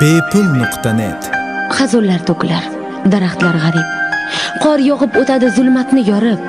bepul nuqta net. Xazonlar to'kilar daraxtlar g'arib. Qor yog'ib o'tadi zulmatni yorib.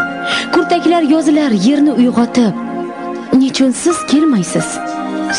Kurtaklar yozilar yerni uyg'otib. Nechun siz kelmaysiz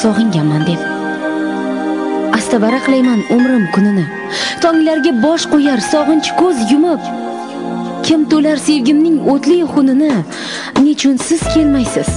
sog'inganman deb. Asta varaqlayman umrim kunini. Tonglarga bosh qo'yar sog'inch ko'z yumib. Kim to'lar sevgimning o'tli xunini nechun siz kelmaysiz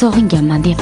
sog'inganman deb.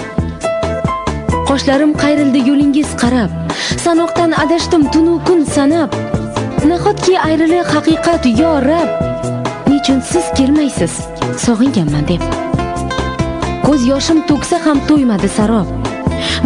Qoshlarim qayrildi yo'lingiz qarab. Sanoqdan adashdim tunu kun sanab. Nahotki ayriliq haqiqat yo rab? Nechun siz kelmaysiz? Sog'inganman deb. Ko'z yoshim to'ksa ham to'ymadi sarob.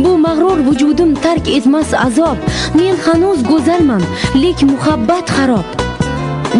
Bu mag'rur vujudim tark etmas azob. Men hanuz go'zalman lek muhabbat xarob.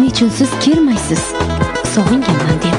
Nechun siz kelmaysiz? Sog'inganman deb.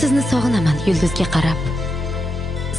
Sizni sog'inaman yulduzga qarab.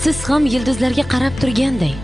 Siz ham yulduzlarga qarab turganday.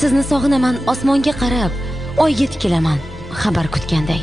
Sizni sog'inaman osmonga qarab. Oyga tikilaman xabar kutganday.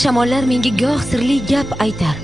Shamollar menga goh sirli gap aytar.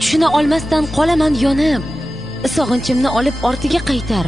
Tushuna olmasdan qolaman yonib. Sog'inchimni olib ortiga qaytar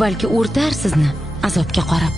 balki o'rtar sizni azobga qorib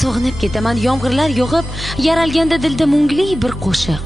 sog'inib ketaman yomg'irlar yog'ib yaralganda dilda mungli bir qo'shiq.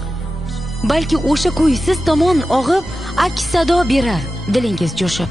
Balki o'sha kuy siz tomon og'ib aks sado berar dilingiz jo'shib.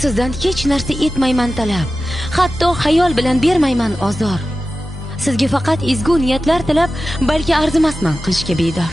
Sizdan hech narsa etmayman talab. Hatto xayol bilan bermayman ozor. Sizga faqat ezgu niyatlar tilab balki arzimasman qilishga bedor.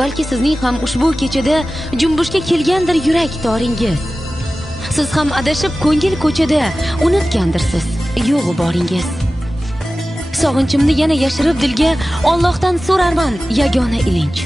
Balki sizning ham ushbu kechada jumbushga kelgandir yurak toringiz. Siz ham adashib ko'ngil ko'chada unutgandirsiz yo'g'u boringiz. Sog'inchimni yana yashirib dilga Allohdan so'rarman yagona ilinch.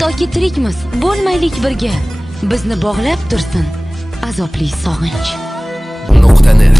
Toki tirikmiz bo'lmaylik birga. Bizni bog'lab tursin. Azobli sog'inch. Nuqta net.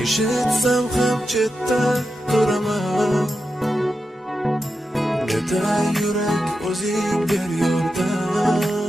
Eshitsam ham chetda turaman. Netay yurak o'zing ber yordam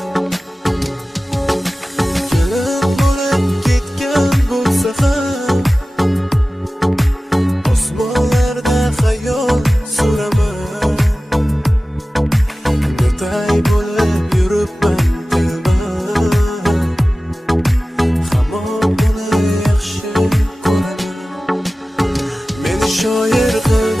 bir